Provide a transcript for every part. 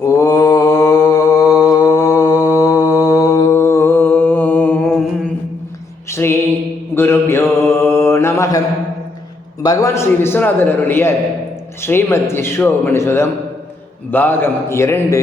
ஓம். ஸ்ரீ குருபியோ நமக பகவான் ஸ்ரீ விஸ்வநாதர் அருளிய ஸ்ரீமத் யஸ்வோபனிஷதம் பாகம் இரண்டு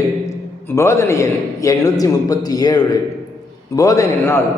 போதனை எண் எண்ணூற்றி முப்பத்தி ஏழு. போதனை நாள்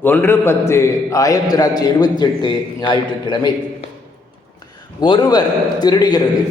ஒன்று பத்து ஆயிரத்தி தொள்ளாயிரத்தி எழுபத்தி எட்டு ஞாயிற்றுக்கிழமை. ஒருவர் திருடுகிறது.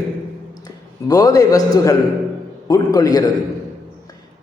போதை வஸ்துகள் உட்கொள்கிறது.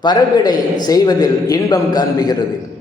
பரவிடை செய்வதில் இன்பம் காண்புகிறது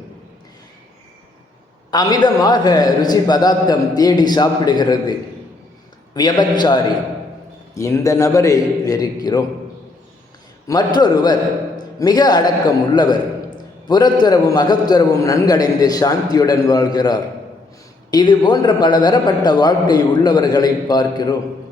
அமிதமாக ருசி பதார்த்தம் தேடி சாப்பிடுகிறது. வியபச்சாரி இந்த நபரை வெறுக்கிறோம். மற்றொருவர் மிக அடக்கம் உள்ளவர் புறத்துறவும் அகத்துறவும் நன்கடைந்து சாந்தியுடன் வாழ்கிறார். இது போன்ற பலதரப்பட்ட வாழ்க்கை உள்ளவர்களை பார்க்கிறோம்.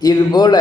இதுபோல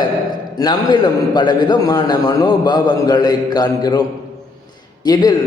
நம்மிலும் பலவிதமான மனோபாவங்களை காண்கிறோம். இதில்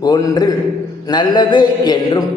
ஒன்றில் நல்லது என்றும்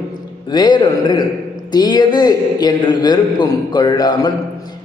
வேறொன்றில் தீயது என்று வெறுப்பும் கொள்ளாமல்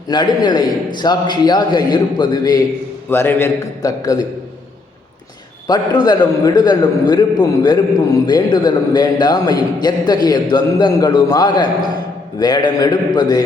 நடுநிலை சாட்சியாக இருப்பதுவே வரவேற்கத்தக்கது. பற்றுதலும் விடுதலும் விருப்பும் வெறுப்பும் வேண்டுதலும் வேண்டாமையும் எத்தகைய துவந்தங்களுமாக வேடமெடுப்பது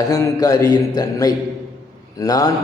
அகங்காரியின் தன்மை? நான்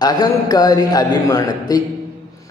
அகங்காரி அபிமானத்தை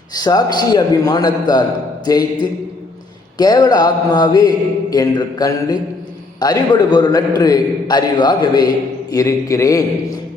சாட்சி அபிமானத்தால் தேய்த்து கேவல ஆத்மாவே என்று கண்டு அறிபடுபொருளற்று அறிவாகவே இருக்கிறேன்.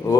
ஓ